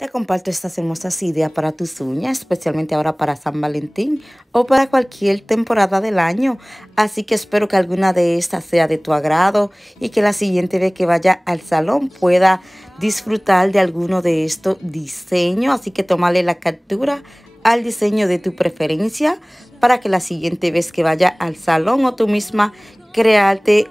Te comparto estas hermosas ideas para tus uñas, especialmente ahora para San Valentín o para cualquier temporada del año. Así que espero que alguna de estas sea de tu agrado y que la siguiente vez que vaya al salón pueda disfrutar de alguno de estos diseños. Así que tómale la captura al diseño de tu preferencia para que la siguiente vez que vaya al salón o tú misma crearte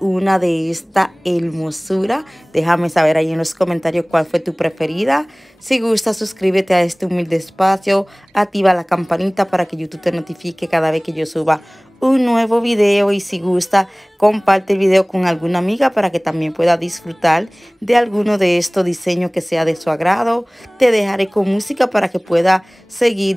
una de esta hermosura. Déjame saber ahí en los comentarios cuál fue tu preferida. Si gusta, suscríbete a este humilde espacio, activa la campanita para que YouTube te notifique cada vez que yo suba un nuevo video y si gusta, comparte el video con alguna amiga para que también pueda disfrutar de alguno de estos diseños que sea de su agrado. Te dejaré con música para que pueda seguir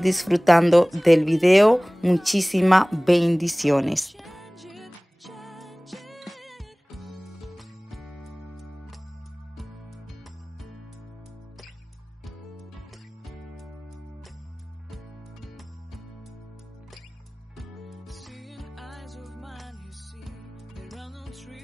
disfrutando del video. Muchísimas bendiciones.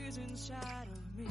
is inside of me.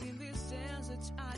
In this desert, I